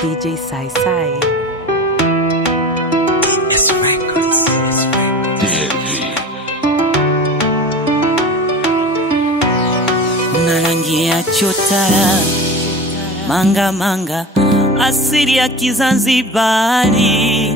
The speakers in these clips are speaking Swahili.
DJ Sai Sai. rangi ya chotara manga manga, asili ya Kizanzibari,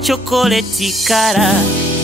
chokoleti kara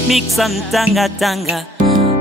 miksa mtangatanga,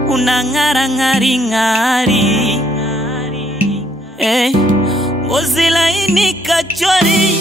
unang'ara ng'ari ng'ari, ngozi laini kachori,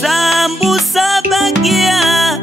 sambusa bagia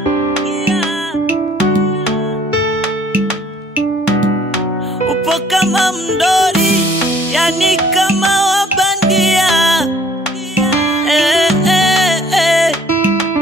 upo kama mdori, yani kama wabandia. Eh, eh, eh,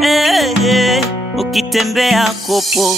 eh, eh. Ukitembea kopo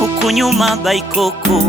huku nyuma baikoko,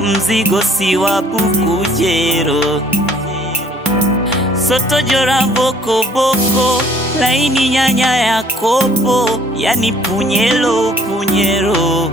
mzigo si wa bukujero, soto jora boko boko, laini nyanya ya kopo, yani punyelo punyelo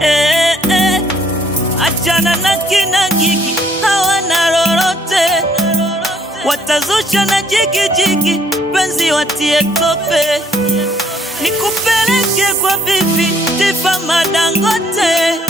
eh, eh. Achana na kina gigi, hawana lolote, watazusha na jigijigi jigi, penzi watie tope, nikupeleke kwa vivi Tifa Madangote,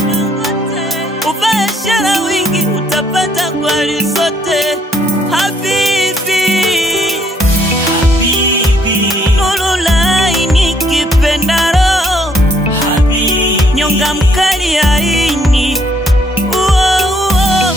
uvae wingi, utapata kwali zote. Uo,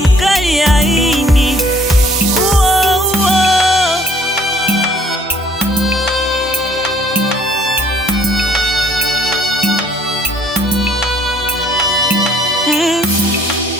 mkali aini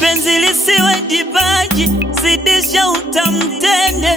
penzi lisiwe dibaji, zidisha utamtende,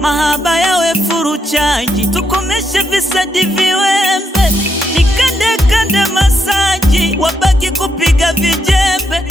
mahaba yawe furuchaji, tukomeshe visadi viwembe, nikandekande masaji, wabaki kupiga vijembe,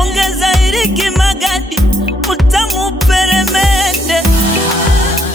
ongeza iriki magadi, utamu peremende,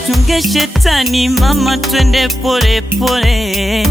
chunge shetani mama, twende polepole, pole,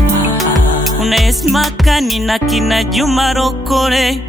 unaesmakani na kina Juma Rokole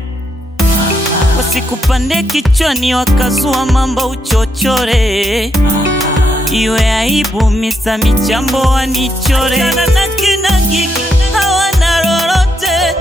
wasikupande kichwani wakazua mambo uchochore, iwe aibu misa michambo wanichore. Achana na kina hawana lolote,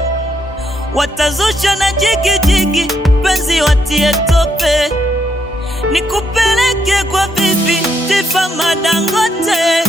watazusha na jigijigi, jigi, penzi watie tope, nikupeleke kwa bibi Tifa Madangote,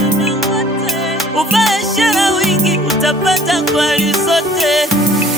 uvae shela wingi, utapata kwali zote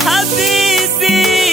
habibi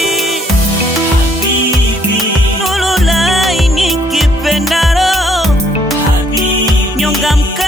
nyonga mka